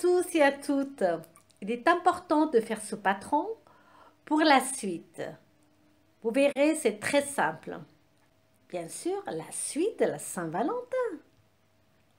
tous et à toutes. Il est important de faire ce patron pour la suite. Vous verrez, c'est très simple. Bien sûr, la suite de la Saint-Valentin.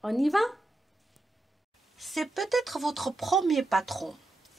On y va? C'est peut-être votre premier patron,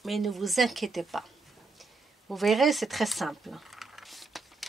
mais ne vous inquiétez pas. Vous verrez, c'est très simple.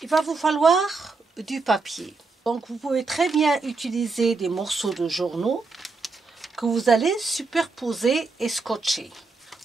Il va vous falloir du papier. Donc, vous pouvez très bien utiliser des morceaux de journaux que vous allez superposer et scotcher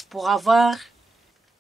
pour avoir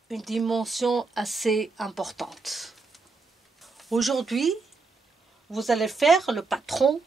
une dimension assez importante. Aujourd'hui, vous allez faire le patron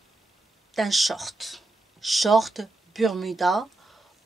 d'un short. Short Bermuda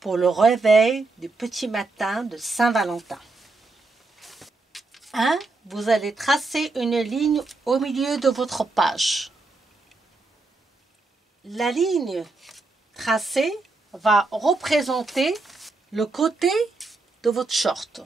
pour le réveil du petit matin de Saint-Valentin. 1. Vous allez tracer une ligne au milieu de votre page. La ligne tracée va représenter le côté de votre short.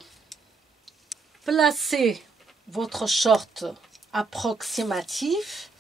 Placez votre short approximatif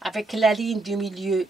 avec la ligne du milieu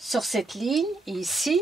sur cette ligne ici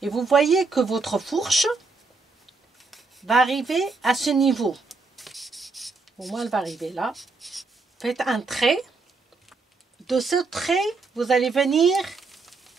et vous voyez que votre fourche va arriver à ce niveau. Au moins elle va arriver là. Faites un trait. De ce trait, vous allez venir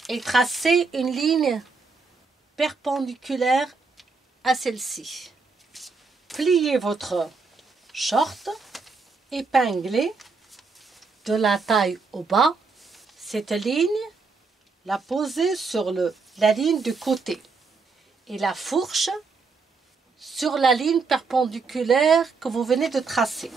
et tracer une ligne perpendiculaire à celle-ci. Pliez votre short, épinglez de la taille au bas cette ligne, la posez sur la ligne du côté et la fourche sur la ligne perpendiculaire que vous venez de tracer.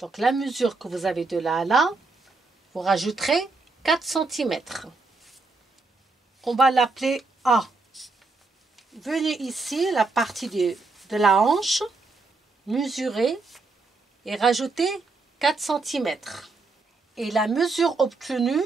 Donc la mesure que vous avez de là à là, vous rajouterez 4 cm. On va l'appeler A. Venez ici, la partie de, de la hanche, mesurer et rajouter 4 cm. Et la mesure obtenue,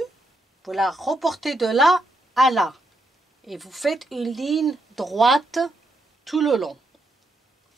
vous la reportez de là à là. Et vous faites une ligne droite tout le long.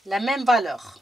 La même valeur.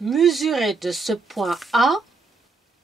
Mesurez de ce point A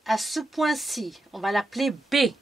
à ce point-ci. On va l'appeler B.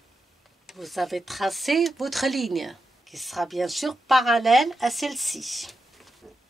Vous avez tracé votre ligne qui sera bien sûr parallèle à celle-ci.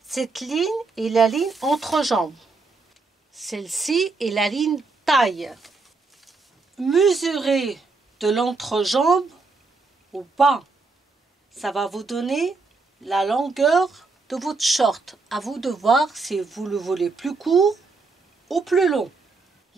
Cette ligne est la ligne entre-jambes. Celle-ci est la ligne taille. Mesurez de l'entrejambe au bas. Ça va vous donner la longueur de votre short. À vous de voir si vous le voulez plus court ou plus long.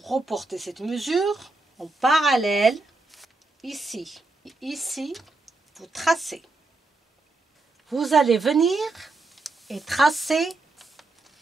Reportez cette mesure en parallèle ici. Ici, vous tracez. Vous allez venir et tracer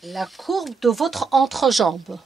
la courbe de votre entrejambe.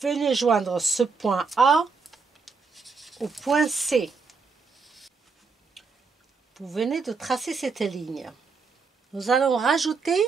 Venez joindre ce point A au point C. Vous venez de tracer cette ligne. Nous allons rajouter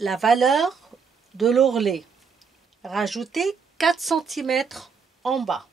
la valeur de l'ourlet. Rajouter 4 cm en bas.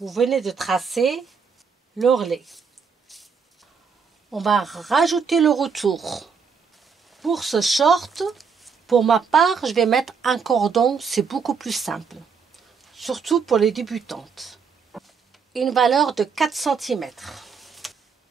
Vous venez de tracer l'ourlet. On va rajouter le retour. Pour ce short, pour ma part, je vais mettre un cordon, c'est beaucoup plus simple. Surtout pour les débutantes. Une valeur de 4 cm.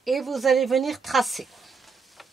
Et vous allez venir tracer.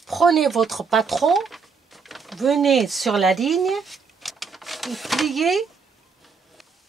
Prenez votre patron, venez sur la ligne et pliez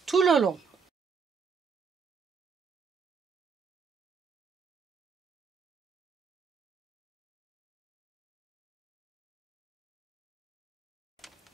tout le long.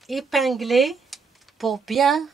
épingler pour bien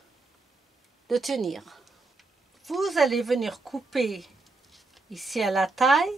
le tenir. Vous allez venir couper ici à la taille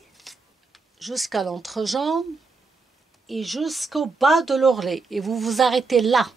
jusqu'à l'entrejambe et jusqu'au bas de l'ourlet et vous vous arrêtez là.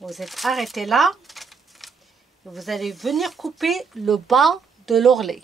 Vous êtes arrêté là. Vous allez venir couper le bas de l'ourlet.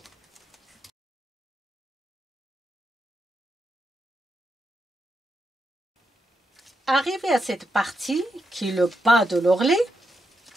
Arrivé à cette partie, qui est le bas de l'ourlet,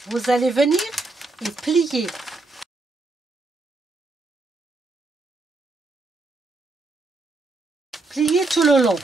vous allez venir et plier. Pliez tout le long.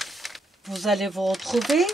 Vous allez vous retrouver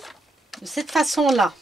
de cette façon-là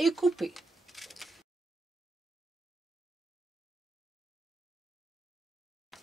et couper.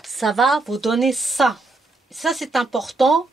Ça va vous donner ça. Ça, c'est important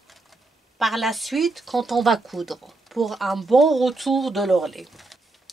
par la suite quand on va coudre pour un bon retour de l'ourlet.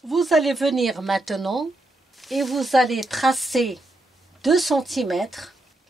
Vous allez venir maintenant et vous allez tracer 2 cm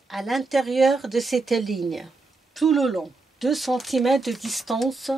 à l'intérieur de cette ligne, tout le long. 2 cm de distance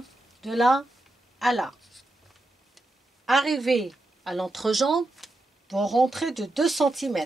de là à là. Arrivé à l'entrejambe, vous rentrez de 2 cm.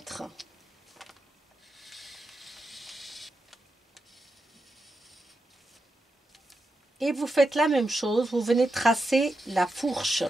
Et vous faites la même chose, vous venez tracer la fourche.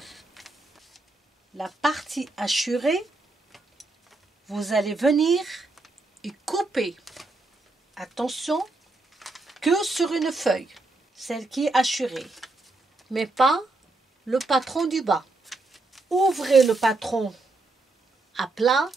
La partie hachurée, vous allez venir et couper. Attention, sur une feuille, celle qui est hachurée, mais pas le patron du bas. Ouvrez le patron à plat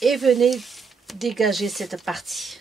et venez dégager cette partie.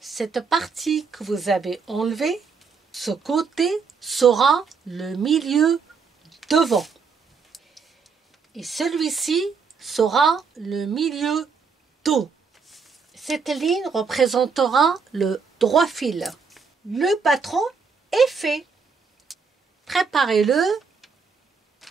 Cette partie que vous avez enlevée, ce côté sera le milieu devant. Et celui-ci sera le milieu dos. Cette ligne représentera le droit fil. Le patron est fait. Préparez-le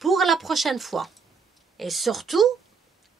pour la prochaine fois. Et surtout,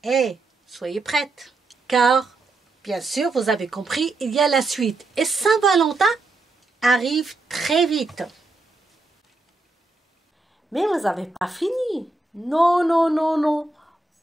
et soyez prête, car, bien sûr, vous avez compris, il y a la suite. Et Saint-Valentin arrive très vite. Mais vous n'avez pas fini. Non, non, non, non.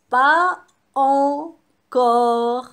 Pas encore.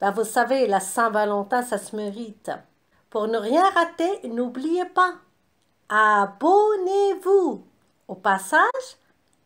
Ben, vous savez, la Saint-Valentin, ça se mérite. Pour ne rien rater, n'oubliez pas, abonnez-vous. Au passage,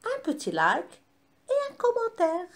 un petit like et un commentaire.